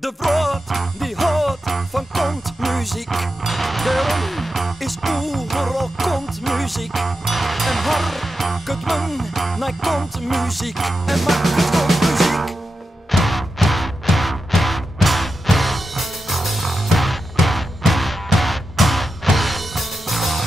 De brood die hoort van kontmuziek. Daarom is overal kontmuziek. En har kunt men naar kontmuziek. En maakt kontmuziek.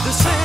De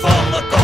fall apart.